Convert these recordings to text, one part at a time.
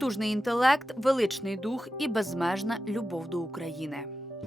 Потужний інтелект, величний дух і безмежна любов до України.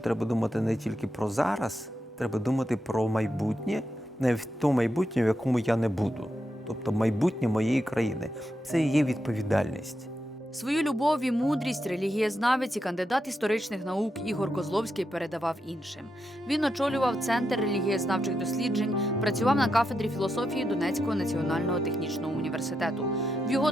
Треба думати не тільки про зараз, треба думати про майбутнє, не в то майбутнє, в якому я не буду. Тобто майбутнє моєї країни. Це і є відповідальність. Свою любов і мудрість релігієзнавець і кандидат історичних наук Ігор Козловський передавав іншим. Він очолював центр релігієзнавчих досліджень, працював на кафедрі філософії Донецького національного технічного університету. В його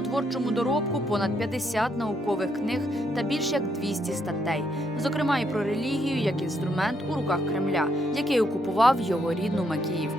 творчому доробку понад 50 наукових книг та більш як 200 статей, зокрема і про релігію як інструмент у руках Кремля, який окупував його рідну Макіївку.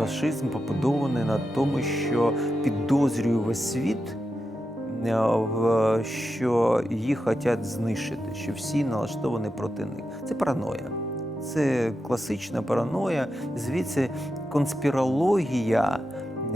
Расизм побудований на тому, що підозрює весь світ, що їх хочуть знищити, що всі налаштовані проти них. Це параноя. Це класична параноя. Звідси конспірологія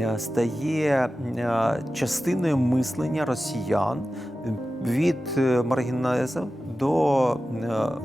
е, стає е, частиною мислення росіян від е, маргінезу до е,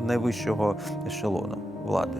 найвищого ешелону влади.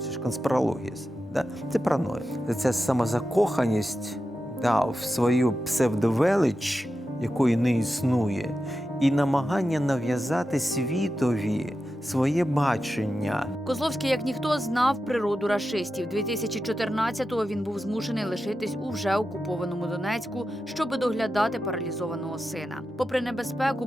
Це ж конспірологія. Да? Це параноя. Це самозакоханість да, в свою псевдовелич, якої не існує, і намагання нав'язати світові своє бачення. Козловський, як ніхто, знав природу рашистів. 2014-го він був змушений лишитись у вже окупованому Донецьку, щоби доглядати паралізованого сина. Попри небезпеку,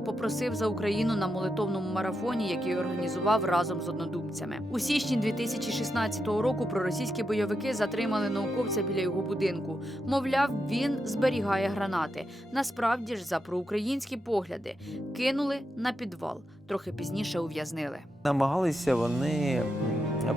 попросив за Україну на молитовному марафоні, який організував разом з однодумцями. У січні 2016 року проросійські бойовики затримали науковця біля його будинку. Мовляв, він зберігає гранати. Насправді ж, за проукраїнські погляди, кинули на підвал. Трохи пізніше ув'язнили. Намагалися вони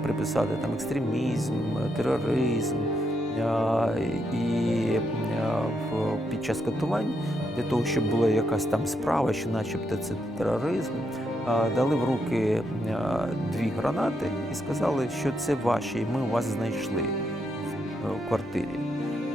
приписати там екстремізм, тероризм. І під час катувань для того, щоб була якась там справа, що начебто це тероризм, дали в руки дві гранати і сказали, що це ваші, і ми вас знайшли в- в квартирі.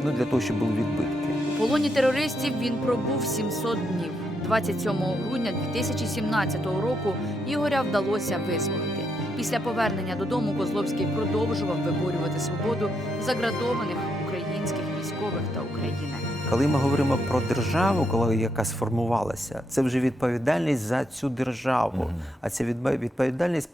Ну, для того, щоб були відбитки. Полоні терористів він пробув 700 днів. 27 грудня 2017 року Ігоря вдалося визволити. Після повернення додому Козловський продовжував виборювати свободу заградованих українських військових та України. Коли ми говоримо про державу, коли яка сформувалася, це вже відповідальність за цю державу. А ця відповідальність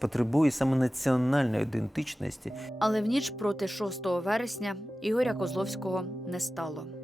потребує саме національної ідентичності. Але в ніч проти 6 вересня Ігоря Козловського не стало.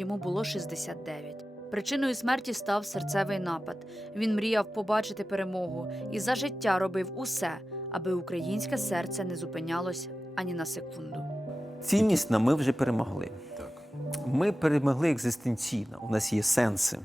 Йому було 69. Причиною смерті став серцевий напад. Він мріяв побачити перемогу і за життя робив усе, аби українське серце не зупинялось ані на секунду. Ціннісно ми вже перемогли. Так. Ми перемогли екзистенційно. У нас є сенси.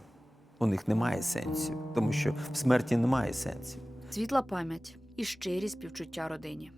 У них немає сенсів, тому що в смерті немає сенсів. Світла пам'ять і щирі співчуття родині.